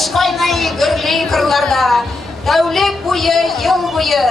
қыш қайнай гүрлей қырларда тәулік бойы ел бойы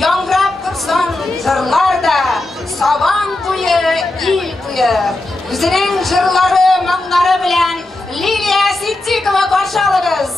яңғырап тұрсын жырларда сабан туйы ел туйы өзінің жырлары мұңдары білән лилия ситтикова қарсы алыңыз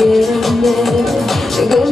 Yeah. and.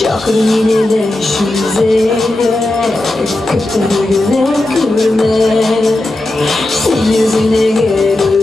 Şahrın yine de şu zeyle Kıpkırmızı güne kürme Sen yüzüne gel.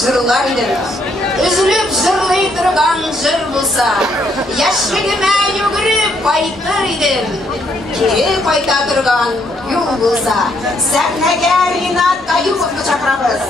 жырлар едім үзіліп жырлай тұрған жыр болса яшьлігіме жүгіріп қайтыр едім. Кері қайта тұрған юл болса сәхнәге ринат қаюповты шақырамыз.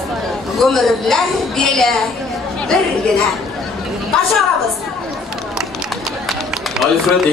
Өмір білән беле бір генә. Қашағабыз Альфред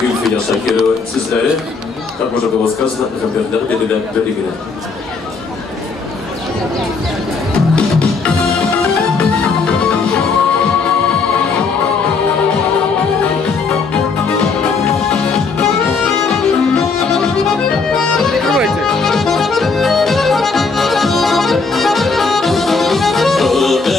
Гүлфия сіздері, как уже было сказано.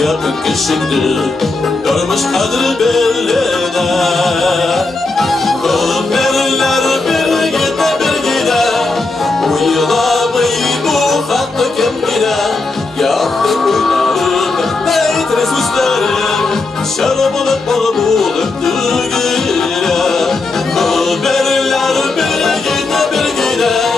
Yakın kişindi Görmüş kadir beline Kaderler birgine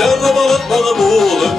süslerim Şarabılık balı bulup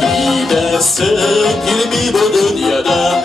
Gidersin girmi bu dünyada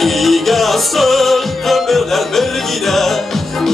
Gidersin ömürler belgide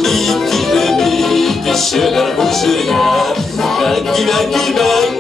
İkili bir kişiler huşuya Bengi bengi bengiye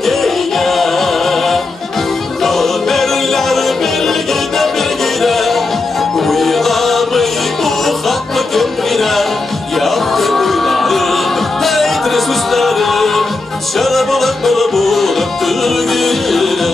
süslerim Şarabılık bulu bulup düğüne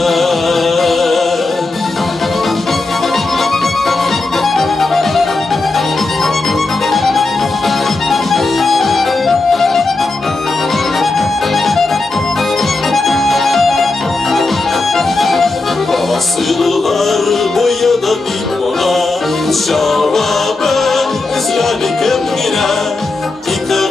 Asırlar boyu da bitmana Şarabın izleri kemgine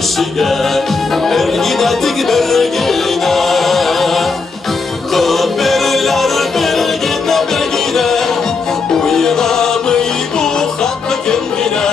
keşige Ergine tık bergine Haberler belgine belgine Uyulamay bu haklı kemgine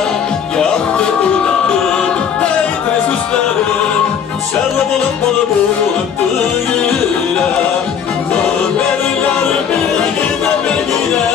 Yaptı uylarım Neytre süslerim Şarabılık balı bulup düğüne Haberler belgine belgine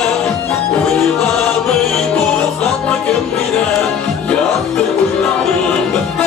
Uyulamay bu haklı kemgine Yaptı uylarım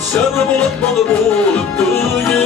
süslerim Şarabılık balı bulup düğüne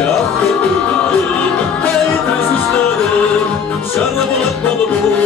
Yaptı uylarım Neytre süslerim Şarabılık balı bulup düğüne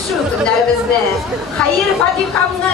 кешу күндәр безне. Хәйер фатихамны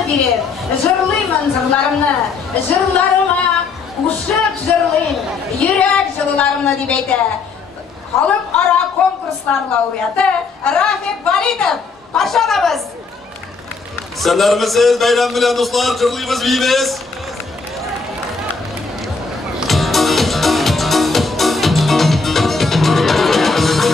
жырлыймын жырларымны жырларыма ушып жырлыйм. Йөрәк жылыларымны дип әйтә. Халыкара конкурслар лауреаты рафик валитов. Пашанабыз сәлләребез бәйрәм белән дуслар жырлыйбыз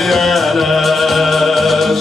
büstenler yeleş.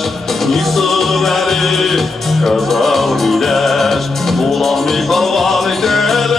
Nisı veri, kızıl bileş, bulan bir kalvan geleş.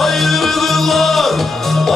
Ayrıldılar,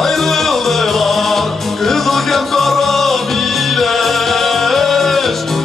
ayrıldılar, kızılken kara bileş.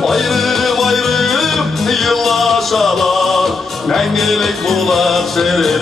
Ayrım ayrım yıllaşalar, mengelik bular serileş.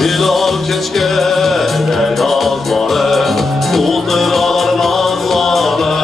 Hilal keşke ne nazlare Kuldıralar nazlare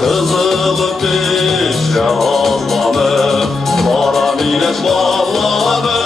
Kızılı pişe allame Kara mineş vallame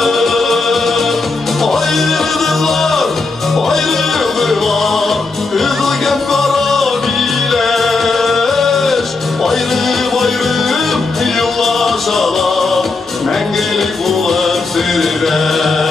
Ayrıldılar, ayrıldılar Üzülgen kara mineş Ayrı ayrı yıllaşalar Mengelik bu hepsine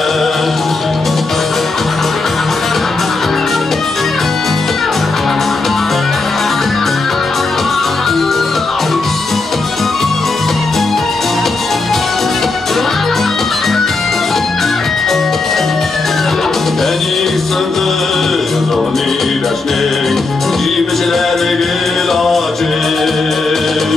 Beni sığdırdım ilaçlık Giymişler ilacı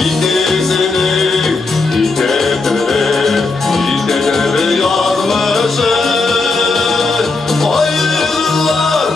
İhtesini İhtetere İhtetere yazmışız Ayrılırlar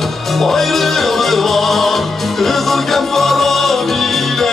Ayrılırlar Kızılken para bileş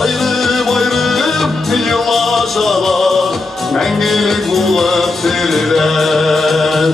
Ayrım bulup sirler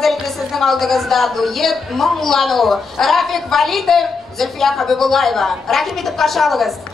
оказывается, сіздің алдыңызда дуэт мұңлану. Рафик Валитов, Зульфия Хабибулаева. Рахим етіп қаршы алыңыз.